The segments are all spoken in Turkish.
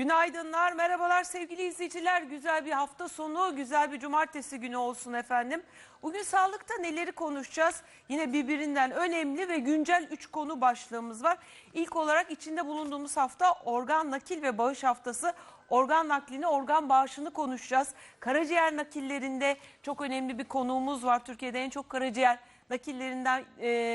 Günaydınlar, merhabalar sevgili izleyiciler. Güzel bir hafta sonu, güzel bir cumartesi günü olsun efendim. Bugün sağlıkta neleri konuşacağız? Yine birbirinden önemli ve güncel 3 konu başlığımız var. İlk olarak içinde bulunduğumuz hafta organ nakil ve bağış haftası. Organ naklini, organ bağışını konuşacağız. Karaciğer nakillerinde çok önemli bir konuğumuz var. Türkiye'de en çok karaciğer nakillerinden e,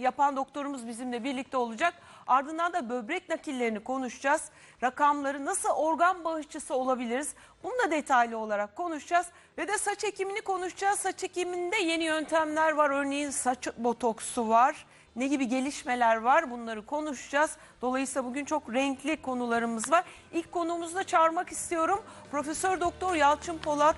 yapan doktorumuz bizimle birlikte olacak. Ardından da böbrek nakillerini konuşacağız. Rakamları nasıl organ bağışçısı olabiliriz? Bunu da detaylı olarak konuşacağız. Ve de saç ekimini konuşacağız. Saç ekiminde yeni yöntemler var. Örneğin saç botoksu var. Ne gibi gelişmeler var bunları konuşacağız. Dolayısıyla bugün çok renkli konularımız var. İlk konuğumuzu da çağırmak istiyorum. Profesör Doktor Yalçın Polat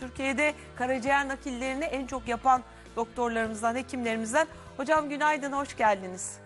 Türkiye'de karaciğer nakillerini en çok yapan doktorlarımızdan, hekimlerimizden. Hocam günaydın, hoş geldiniz.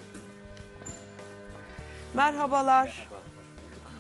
Merhabalar.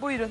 Buyurun.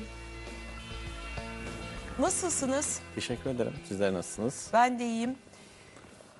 Nasılsınız? Teşekkür ederim. Sizler nasılsınız? Ben de iyiyim.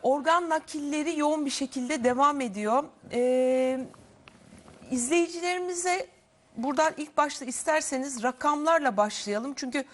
Organ nakilleri yoğun bir şekilde devam ediyor. Ee, izleyicilerimize buradan ilk başta isterseniz rakamlarla başlayalım. Çünkü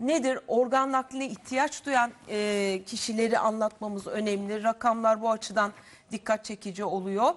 nedir organ nakline ihtiyaç duyan e, kişileri anlatmamız önemli. Rakamlar bu açıdan dikkat çekici oluyor.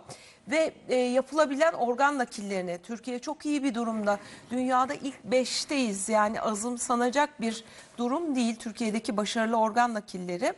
Ve e, yapılabilen organ nakillerine Türkiye çok iyi bir durumda. Dünyada ilk beşteyiz yani azımsanacak bir durum değil Türkiye'deki başarılı organ nakilleri.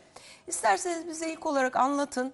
İsterseniz bize ilk olarak anlatın.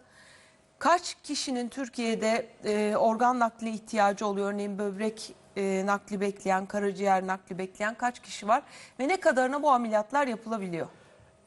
Kaç kişinin Türkiye'de e, organ nakli ihtiyacı oluyor? Örneğin böbrek e, nakli bekleyen, karaciğer nakli bekleyen kaç kişi var? Ve ne kadarına bu ameliyatlar yapılabiliyor?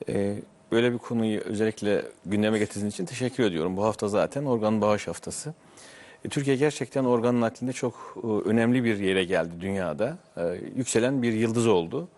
Ee, böyle bir konuyu özellikle gündeme getirdiğiniz için teşekkür ediyorum. Bu hafta zaten organ bağış haftası. E, Türkiye gerçekten organ naklinde çok e, önemli bir yere geldi dünyada. E, yükselen bir yıldız oldu.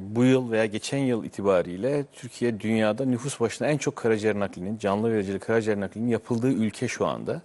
Bu yıl veya geçen yıl itibariyle Türkiye dünyada nüfus başına en çok karaciğer naklinin, canlı vericili karaciğer naklinin yapıldığı ülke şu anda.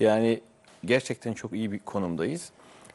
Yani gerçekten çok iyi bir konumdayız.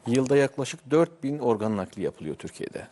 Yılda yaklaşık 4000 organ nakli yapılıyor Türkiye'de.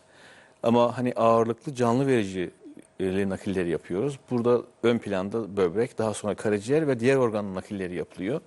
Ama hani ağırlıklı canlı verici nakilleri yapıyoruz. Burada ön planda böbrek, daha sonra karaciğer ve diğer organ nakilleri yapılıyor.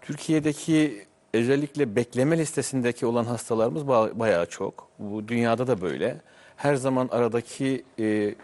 Türkiye'deki özellikle bekleme listesindeki olan hastalarımız ba- bayağı çok. Bu dünyada da böyle. Her zaman aradaki e,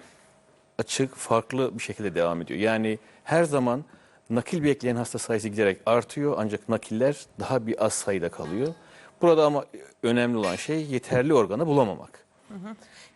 açık farklı bir şekilde devam ediyor. Yani her zaman nakil bekleyen hasta sayısı giderek artıyor ancak nakiller daha bir az sayıda kalıyor. Burada ama önemli olan şey yeterli organı bulamamak.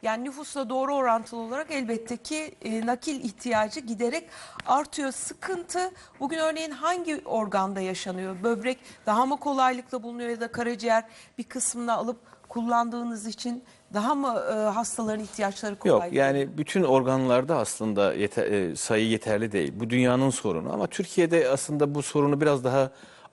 Yani nüfusla doğru orantılı olarak elbette ki e, nakil ihtiyacı giderek artıyor. Sıkıntı bugün örneğin hangi organda yaşanıyor? Böbrek daha mı kolaylıkla bulunuyor ya da karaciğer bir kısmını alıp kullandığınız için daha mı e, hastaların ihtiyaçları kolay? Yok yani bütün organlarda aslında yeter, e, sayı yeterli değil. Bu dünyanın sorunu ama Türkiye'de aslında bu sorunu biraz daha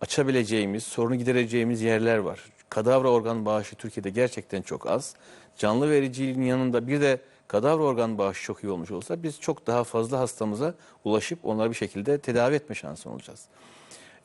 açabileceğimiz, sorunu gidereceğimiz yerler var. Kadavra organ bağışı Türkiye'de gerçekten çok az. Canlı vericiliğin yanında bir de kadavra organ bağışı çok iyi olmuş olsa biz çok daha fazla hastamıza ulaşıp onları bir şekilde tedavi etme şansı olacağız.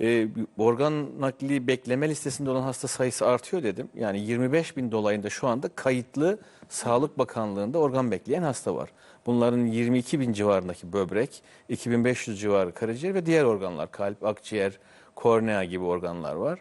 Ee, organ nakli bekleme listesinde olan hasta sayısı artıyor dedim. Yani 25 bin dolayında şu anda kayıtlı Sağlık Bakanlığı'nda organ bekleyen hasta var. Bunların 22 bin civarındaki böbrek, 2500 civarı karaciğer ve diğer organlar, kalp, akciğer, kornea gibi organlar var.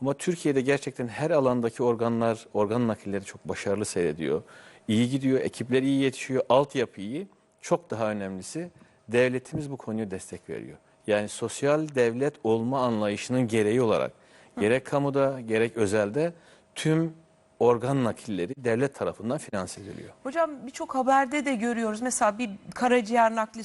Ama Türkiye'de gerçekten her alandaki organlar, organ nakilleri çok başarılı seyrediyor. İyi gidiyor, ekipler iyi yetişiyor, altyapı iyi. Çok daha önemlisi devletimiz bu konuya destek veriyor. Yani sosyal devlet olma anlayışının gereği olarak gerek kamuda gerek özelde tüm organ nakilleri devlet tarafından finanse ediliyor. Hocam birçok haberde de görüyoruz. Mesela bir karaciğer nakli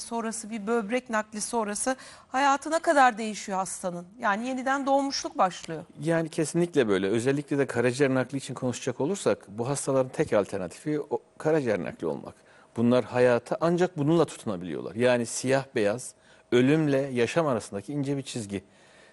sonrası, bir böbrek nakli sonrası hayatı ne kadar değişiyor hastanın. Yani yeniden doğmuşluk başlıyor. Yani kesinlikle böyle. Özellikle de karaciğer nakli için konuşacak olursak bu hastaların tek alternatifi o karaciğer nakli olmak. Bunlar hayata ancak bununla tutunabiliyorlar. Yani siyah beyaz, ölümle yaşam arasındaki ince bir çizgi.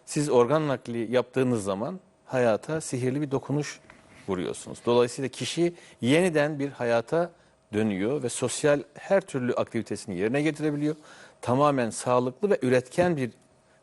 Siz organ nakli yaptığınız zaman hayata sihirli bir dokunuş vuruyorsunuz. Dolayısıyla kişi yeniden bir hayata dönüyor ve sosyal her türlü aktivitesini yerine getirebiliyor. Tamamen sağlıklı ve üretken bir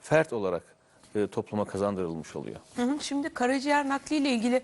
fert olarak e, topluma kazandırılmış oluyor. Şimdi karaciğer nakliyle ilgili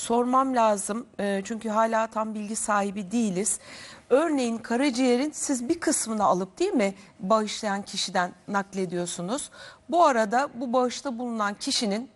sormam lazım. Ee, çünkü hala tam bilgi sahibi değiliz. Örneğin karaciğerin siz bir kısmını alıp değil mi bağışlayan kişiden naklediyorsunuz. Bu arada bu bağışta bulunan kişinin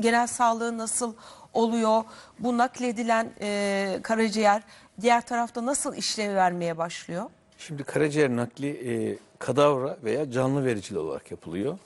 genel sağlığı nasıl oluyor? Bu nakledilen e, karaciğer diğer tarafta nasıl işlev vermeye başlıyor? Şimdi karaciğer nakli e, kadavra veya canlı vericili olarak yapılıyor.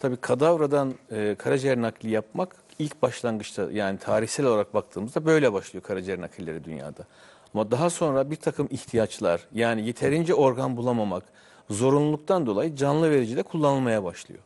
Tabii kadavradan e, karaciğer nakli yapmak ilk başlangıçta yani tarihsel olarak baktığımızda böyle başlıyor karaciğer nakilleri dünyada. Ama daha sonra bir takım ihtiyaçlar yani yeterince organ bulamamak zorunluluktan dolayı canlı verici de kullanılmaya başlıyor.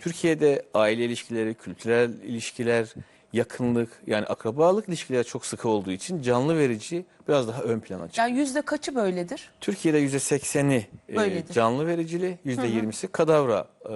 Türkiye'de aile ilişkileri, kültürel ilişkiler, yakınlık yani akrabalık ilişkileri çok sıkı olduğu için canlı verici biraz daha ön plana çıkıyor. Yani yüzde kaçı böyledir? Türkiye'de %80'i e, Böyledir. canlı vericili, %20'si kadavra e,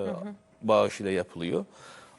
bağışıyla yapılıyor.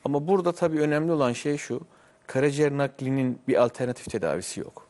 Ama burada tabii önemli olan şey şu, karaciğer naklinin bir alternatif tedavisi yok.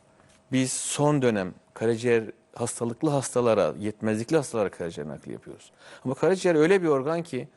Biz son dönem karaciğer hastalıklı hastalara, yetmezlikli hastalara karaciğer nakli yapıyoruz. Ama karaciğer öyle bir organ ki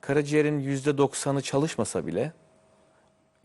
karaciğerin %90'ı çalışmasa bile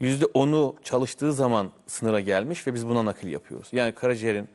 %10'u çalıştığı zaman sınıra gelmiş ve biz buna nakil yapıyoruz. Yani karaciğerin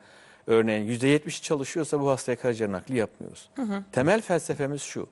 örneğin %70'i çalışıyorsa bu hastaya karaciğer nakli yapmıyoruz. Temel felsefemiz şu.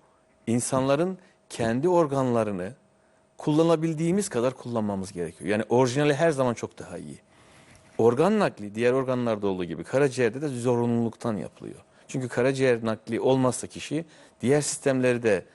insanların kendi organlarını kullanabildiğimiz kadar kullanmamız gerekiyor. Yani orijinali her zaman çok daha iyi. Organ nakli diğer organlarda olduğu gibi karaciğerde de zorunluluktan yapılıyor. Çünkü karaciğer nakli olmazsa kişi diğer sistemleri de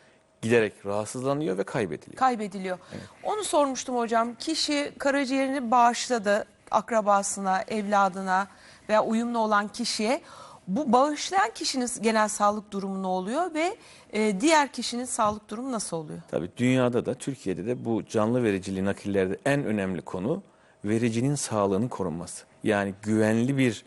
giderek rahatsızlanıyor ve kaybediliyor. Kaybediliyor. Onu sormuştum hocam. Kişi karaciğerini bağışladı akrabasına, evladına veya uyumlu olan kişiye. Bu bağışlayan kişinin genel sağlık durumu ne oluyor ve e, diğer kişinin sağlık durumu nasıl oluyor? Tabii dünyada da Türkiye'de de bu canlı vericili nakillerde en önemli konu vericinin sağlığının korunması. Yani güvenli bir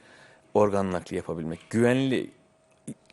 organ nakli yapabilmek. Güvenli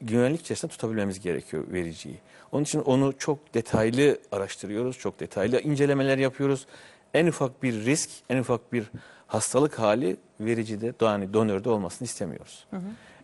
güvenlik içerisinde tutabilmemiz gerekiyor vericiyi. Onun için onu çok detaylı araştırıyoruz, çok detaylı incelemeler yapıyoruz. En ufak bir risk, en ufak bir hastalık hali vericide, yani donörde olmasını istemiyoruz.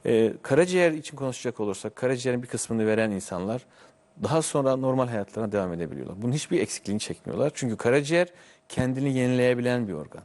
Ee, karaciğer için konuşacak olursak, karaciğerin bir kısmını veren insanlar daha sonra normal hayatlarına devam edebiliyorlar. Bunun hiçbir eksikliğini çekmiyorlar. Çünkü karaciğer kendini yenileyebilen bir organ.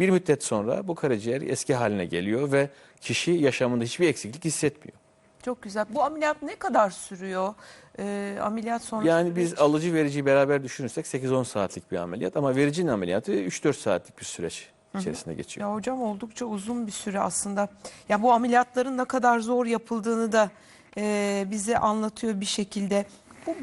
Bir müddet sonra bu karaciğer eski haline geliyor ve kişi yaşamında hiçbir eksiklik hissetmiyor. Çok güzel. Bu ameliyat ne kadar sürüyor? E, ameliyat sonrası Yani biz alıcı vericiyi beraber düşünürsek 8-10 saatlik bir ameliyat ama vericinin ameliyatı 3-4 saatlik bir süreç içerisinde geçiyor. Ya hocam oldukça uzun bir süre aslında. Ya bu ameliyatların ne kadar zor yapıldığını da e, bize anlatıyor bir şekilde. Bu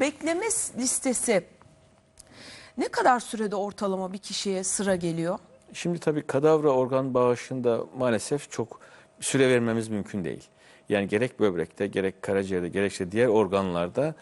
bekleme listesi ne kadar sürede ortalama bir kişiye sıra geliyor? Şimdi tabii kadavra organ bağışında maalesef çok süre vermemiz mümkün değil. Yani gerek böbrekte, gerek karaciğerde, gerekse diğer organlarda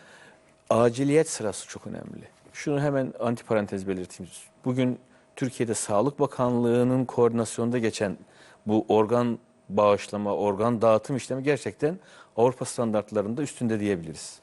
aciliyet sırası çok önemli. Şunu hemen antiparantez belirteyim. Bugün Türkiye'de Sağlık Bakanlığı'nın koordinasyonunda geçen bu organ bağışlama, organ dağıtım işlemi gerçekten Avrupa standartlarında üstünde diyebiliriz.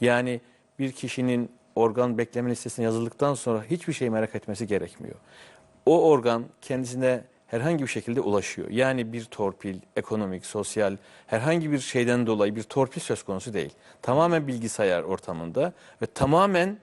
Yani bir kişinin organ bekleme listesine yazıldıktan sonra hiçbir şey merak etmesi gerekmiyor. O organ kendisine herhangi bir şekilde ulaşıyor. Yani bir torpil, ekonomik, sosyal herhangi bir şeyden dolayı bir torpil söz konusu değil. Tamamen bilgisayar ortamında ve tamamen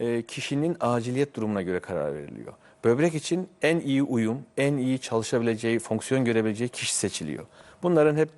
e, kişinin aciliyet durumuna göre karar veriliyor. Böbrek için en iyi uyum, en iyi çalışabileceği, fonksiyon görebileceği kişi seçiliyor. Bunların hep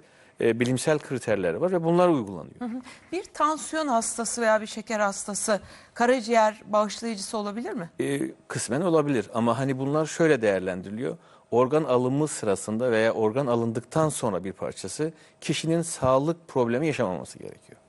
e, bilimsel kriterleri var ve bunlar uygulanıyor. Bir tansiyon hastası veya bir şeker hastası karaciğer bağışlayıcısı olabilir mi? E, kısmen olabilir ama hani bunlar şöyle değerlendiriliyor. Organ alımı sırasında veya organ alındıktan sonra bir parçası kişinin sağlık problemi yaşamaması gerekiyor.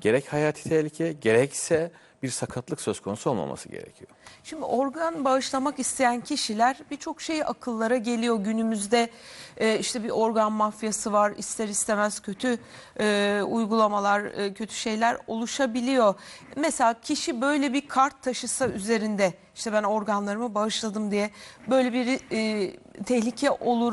Gerek hayati tehlike gerekse bir sakatlık söz konusu olmaması gerekiyor. Şimdi organ bağışlamak isteyen kişiler birçok şey akıllara geliyor günümüzde e, işte bir organ mafyası var ister istemez kötü e, uygulamalar e, kötü şeyler oluşabiliyor. Mesela kişi böyle bir kart taşısa üzerinde işte ben organlarımı bağışladım diye böyle bir e, tehlike olur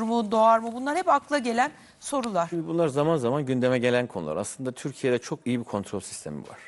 mu doğar mı bunlar hep akla gelen sorular. Şimdi bunlar zaman zaman gündeme gelen konular. Aslında Türkiye'de çok iyi bir kontrol sistemi var.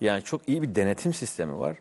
Yani çok iyi bir denetim sistemi var.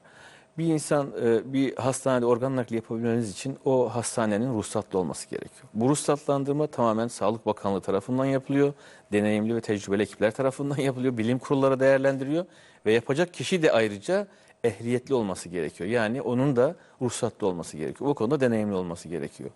Bir insan e, bir hastanede organ nakli yapabilmeniz için o hastanenin ruhsatlı olması gerekiyor. Bu ruhsatlandırma tamamen Sağlık Bakanlığı tarafından yapılıyor. Deneyimli ve tecrübeli ekipler tarafından yapılıyor. Bilim kurulları değerlendiriyor ve yapacak kişi de ayrıca ehliyetli olması gerekiyor. Yani onun da ruhsatlı olması gerekiyor. O konuda deneyimli olması gerekiyor.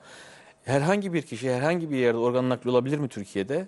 Herhangi bir kişi herhangi bir yerde organ nakli olabilir mi Türkiye'de?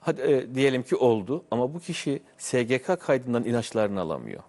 Hadi e, diyelim ki oldu ama bu kişi SGK kaydından ilaçlarını alamıyor.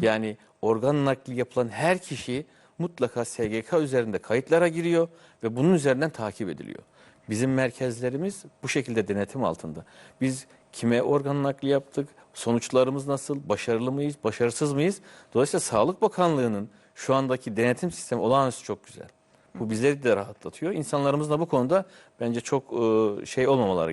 Yani organ nakli yapılan her kişi mutlaka SGK üzerinde kayıtlara giriyor ve bunun üzerinden takip ediliyor. Bizim merkezlerimiz bu şekilde denetim altında. Biz kime organ nakli yaptık, sonuçlarımız nasıl, başarılı mıyız, başarısız mıyız? Dolayısıyla Sağlık Bakanlığı'nın şu andaki denetim sistemi olağanüstü çok güzel. Bu bizleri de rahatlatıyor. İnsanlarımız da bu konuda bence çok e, şey olmamaları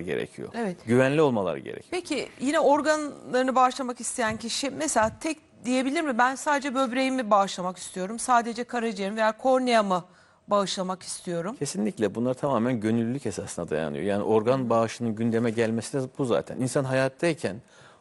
gerekiyor. Evet. Güvenli olmaları gerekiyor. Peki yine organlarını bağışlamak isteyen kişi mesela tek diyebilir mi? Ben sadece böbreğimi bağışlamak istiyorum. Sadece karaciğerimi veya korneamı bağışlamak istiyorum. Kesinlikle bunlar tamamen gönüllülük esasına dayanıyor. Yani organ bağışının gündeme gelmesi de bu zaten. İnsan hayattayken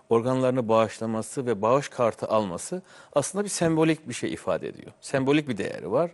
organlarını bağışlaması ve bağış kartı alması aslında bir sembolik bir şey ifade ediyor. Sembolik bir değeri var.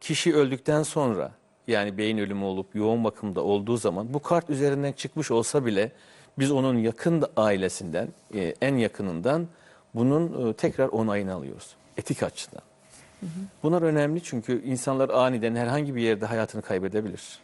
Kişi öldükten sonra yani beyin ölümü olup yoğun bakımda olduğu zaman bu kart üzerinden çıkmış olsa bile biz onun yakın ailesinden, e, en yakınından bunun e, tekrar onayını alıyoruz. Etik açıdan. Bunlar önemli çünkü insanlar aniden herhangi bir yerde hayatını kaybedebilir.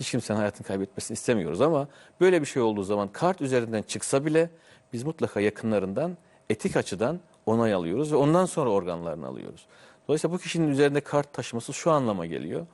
Hiç kimsenin hayatını kaybetmesini istemiyoruz ama böyle bir şey olduğu zaman kart üzerinden çıksa bile biz mutlaka yakınlarından etik açıdan onay alıyoruz ve ondan sonra organlarını alıyoruz. Dolayısıyla bu kişinin üzerinde kart taşıması şu anlama geliyor.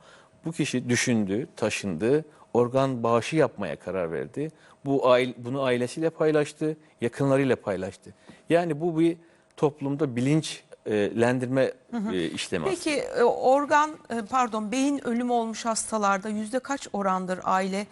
Bu kişi düşündü, taşındı, organ bağışı yapmaya karar verdi. Bu bunu ailesiyle paylaştı, yakınlarıyla paylaştı. Yani bu bir toplumda bilinçlendirme e, işlemi. Peki e, organ e, pardon beyin ölümü olmuş hastalarda yüzde kaç orandır aile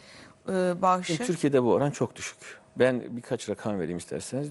e, bağışı? Şimdi Türkiye'de bu oran çok düşük. Ben birkaç rakam vereyim isterseniz.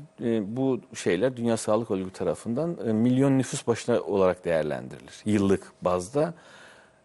Bu şeyler Dünya Sağlık Örgütü tarafından e, milyon nüfus başına olarak değerlendirilir. Yıllık bazda.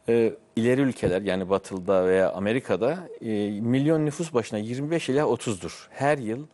Ee, ileri ülkeler yani Batılı'da veya Amerika'da e, milyon nüfus başına 25 ila 30'dur. Her yıl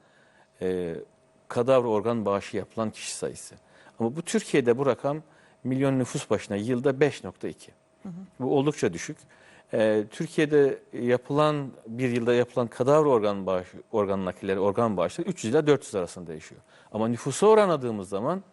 e, kadavra organ bağışı yapılan kişi sayısı. Ama bu Türkiye'de bu rakam milyon nüfus başına yılda 5.2. Bu oldukça düşük. Ee, Türkiye'de yapılan bir yılda yapılan kadavra organ bağışı, organ nakilleri, organ bağışları 300 ile 400 arasında değişiyor. Ama nüfusa oranladığımız zaman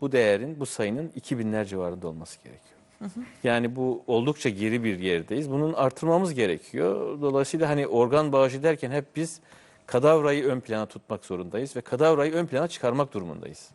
bu değerin, bu sayının 2000'ler civarında olması gerekiyor. Yani bu oldukça geri bir yerdeyiz. Bunun artırmamız gerekiyor. Dolayısıyla hani organ bağışı derken hep biz kadavrayı ön plana tutmak zorundayız ve kadavrayı ön plana çıkarmak durumundayız.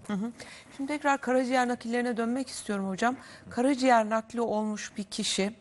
Şimdi tekrar karaciğer nakillerine dönmek istiyorum hocam. Karaciğer nakli olmuş bir kişi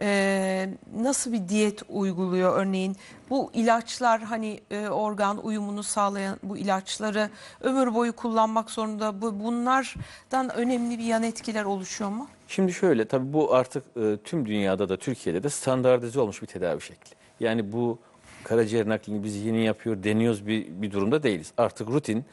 e, nasıl bir diyet uyguluyor örneğin? Bu ilaçlar hani e, organ uyumunu sağlayan bu ilaçları ömür boyu kullanmak zorunda. Bu bunlardan önemli bir yan etkiler oluşuyor mu? Şimdi şöyle tabii bu artık e, tüm dünyada da Türkiye'de de standartize olmuş bir tedavi şekli. Yani bu karaciğer naklini biz yeni yapıyor deniyoruz bir, bir durumda değiliz. Artık rutin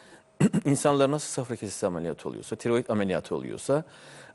insanlar nasıl safra kesesi ameliyatı oluyorsa, tiroid ameliyatı oluyorsa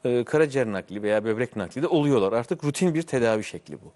e, karaciğer nakli veya böbrek nakli de oluyorlar. Artık rutin bir tedavi şekli bu.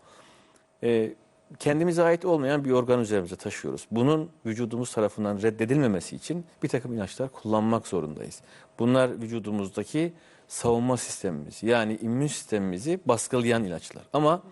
E, kendimize ait olmayan bir organ üzerimize taşıyoruz. Bunun vücudumuz tarafından reddedilmemesi için bir takım ilaçlar kullanmak zorundayız. Bunlar vücudumuzdaki savunma sistemimiz yani immün sistemimizi baskılayan ilaçlar. Ama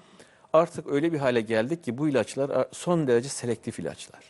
artık öyle bir hale geldik ki bu ilaçlar son derece selektif ilaçlar.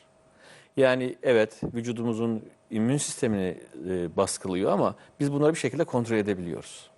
Yani evet vücudumuzun immün sistemini e, baskılıyor ama biz bunları bir şekilde kontrol edebiliyoruz.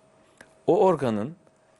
O organın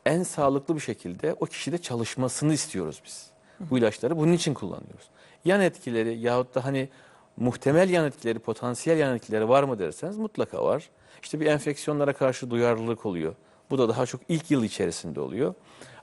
en sağlıklı bir şekilde o kişide çalışmasını istiyoruz biz. Bu ilaçları bunun için kullanıyoruz. Yan etkileri yahut da hani muhtemel yan etkileri, potansiyel yan etkileri var mı derseniz mutlaka var. İşte bir enfeksiyonlara karşı duyarlılık oluyor. Bu da daha çok ilk yıl içerisinde oluyor.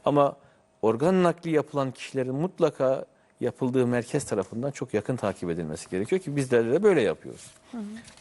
Ama organ nakli yapılan kişilerin mutlaka yapıldığı merkez tarafından çok yakın takip edilmesi gerekiyor ki bizler de böyle yapıyoruz.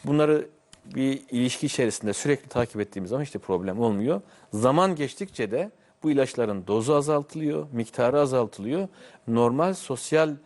Bunları bir ilişki içerisinde sürekli takip ettiğimiz zaman işte problem olmuyor. Zaman geçtikçe de bu ilaçların dozu azaltılıyor, miktarı azaltılıyor. Normal sosyal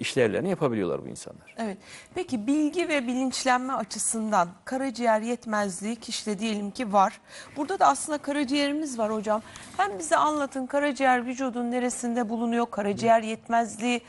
işlevlerini yapabiliyorlar bu insanlar. Evet. Peki bilgi ve bilinçlenme açısından karaciğer yetmezliği kişide diyelim ki var. Burada da aslında karaciğerimiz var hocam. Hem bize anlatın karaciğer vücudun neresinde bulunuyor? Karaciğer yetmezliği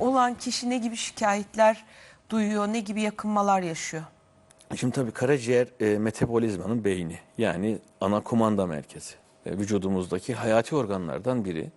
olan kişi ne gibi şikayetler duyuyor? Ne gibi yakınmalar yaşıyor? Şimdi tabii karaciğer e, metabolizmanın beyni yani ana kumanda merkezi. E, vücudumuzdaki hayati organlardan biri.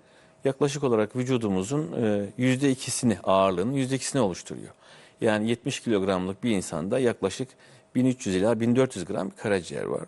Yaklaşık olarak vücudumuzun e, yüzde ikisini ağırlığının yüzde ikisini oluşturuyor. Yani 70 kilogramlık bir insanda yaklaşık 1300 ila 1400 gram karaciğer var.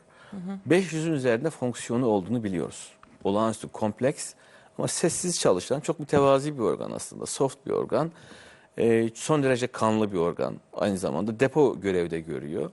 500'ün üzerinde fonksiyonu olduğunu biliyoruz. Olağanüstü kompleks ama sessiz çalışan çok mütevazi bir organ aslında. Soft bir organ. E, son derece kanlı bir organ. Aynı zamanda depo görevde görüyor.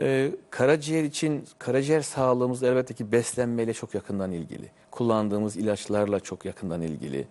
Ee, karaciğer için, karaciğer sağlığımız elbette ki beslenmeyle çok yakından ilgili. Kullandığımız ilaçlarla çok yakından ilgili.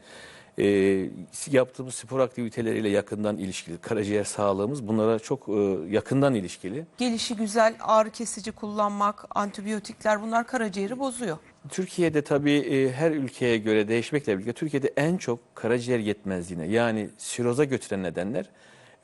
e, yaptığımız spor aktiviteleriyle yakından ilişkili. Karaciğer sağlığımız bunlara çok e, yakından ilişkili. Gelişi güzel ağrı kesici kullanmak, antibiyotikler bunlar karaciğeri bozuyor. Türkiye'de tabii e, her ülkeye göre değişmekle birlikte Türkiye'de en çok karaciğer yetmezliğine yani siroza götüren nedenler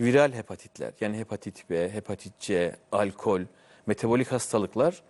viral hepatitler. Yani hepatit B, hepatit C, alkol, metabolik hastalıklar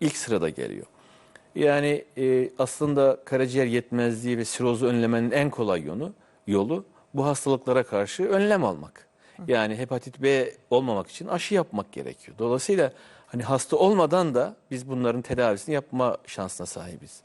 ilk sırada geliyor. Yani e, aslında karaciğer yetmezliği ve sirozu önlemenin en kolay yolu, yolu bu hastalıklara karşı önlem almak. Yani hepatit B olmamak için aşı yapmak gerekiyor. Dolayısıyla hani hasta olmadan da biz bunların tedavisini yapma şansına sahibiz.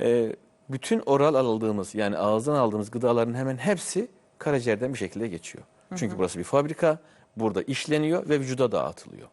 E, bütün oral aldığımız yani ağızdan aldığımız gıdaların hemen hepsi karaciğerden bir şekilde geçiyor. Çünkü burası bir fabrika, burada işleniyor ve vücuda dağıtılıyor.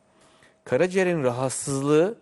Karaciğerin rahatsızlığı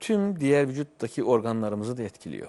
tüm diğer vücuttaki organlarımızı da etkiliyor.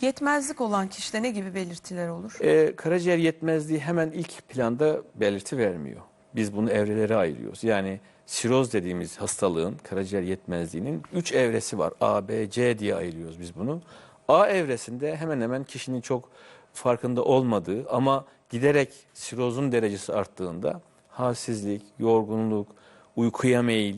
Yetmezlik olan kişide ne gibi belirtiler olur? Ee, karaciğer yetmezliği hemen ilk planda belirti vermiyor. Biz bunu evrelere ayırıyoruz. Yani siroz dediğimiz hastalığın, karaciğer yetmezliğinin 3 evresi var. A, B, C diye ayırıyoruz biz bunu. A evresinde hemen hemen kişinin çok farkında olmadığı ama giderek sirozun derecesi arttığında halsizlik, yorgunluk, uykuya meyil,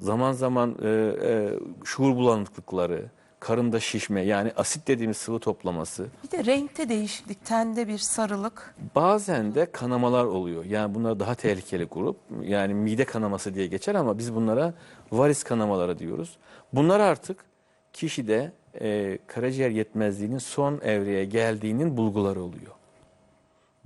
zaman zaman e, e, şuur bulanıklıkları, karında şişme yani asit dediğimiz sıvı toplaması, Bir de renkte değişiklik, tende bir sarılık. bazen de kanamalar oluyor. Yani bunlar daha tehlikeli grup. Yani mide kanaması diye geçer ama biz bunlara varis kanamaları diyoruz. Bunlar artık kişide e, karaciğer yetmezliğinin son evreye geldiğinin bulguları oluyor.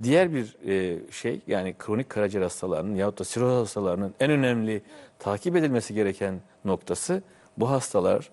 Diğer bir e, şey yani kronik karaciğer hastalarının yahut da siroz hastalarının en önemli takip edilmesi gereken noktası bu hastalar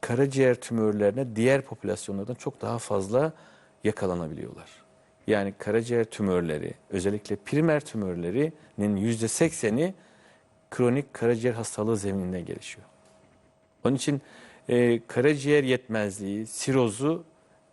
karaciğer tümörlerine diğer popülasyonlardan çok daha fazla yakalanabiliyorlar. Yani karaciğer tümörleri özellikle primer tümörlerinin yüzde sekseni kronik karaciğer hastalığı zemininde gelişiyor. Onun için e, karaciğer yetmezliği, sirozu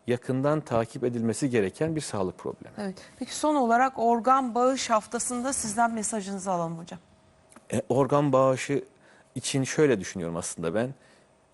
yakından takip edilmesi gereken bir sağlık problemi. Evet. Peki son olarak organ bağış haftasında sizden mesajınızı alalım hocam. E, organ bağışı için şöyle düşünüyorum aslında ben.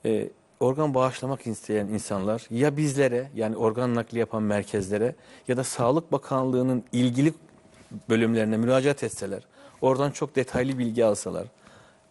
E, organ bağışlamak isteyen insanlar ya bizlere yani organ nakli yapan merkezlere ya da Sağlık Bakanlığı'nın ilgili bölümlerine müracaat etseler, oradan çok detaylı bilgi alsalar,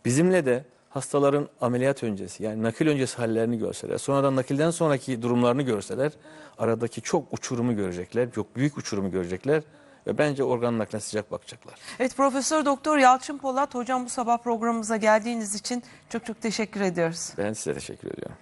bizimle de hastaların ameliyat öncesi yani nakil öncesi hallerini görseler, sonradan nakilden sonraki durumlarını görseler, aradaki çok uçurumu görecekler, çok büyük uçurumu görecekler ve bence organ nakline sıcak bakacaklar. Evet Profesör Doktor Yalçın Polat hocam bu sabah programımıza geldiğiniz için çok çok teşekkür ediyoruz. Ben size teşekkür ediyorum.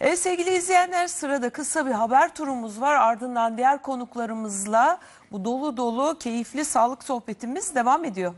Evet sevgili izleyenler sırada kısa bir haber turumuz var. Ardından diğer konuklarımızla bu dolu dolu keyifli sağlık sohbetimiz devam ediyor.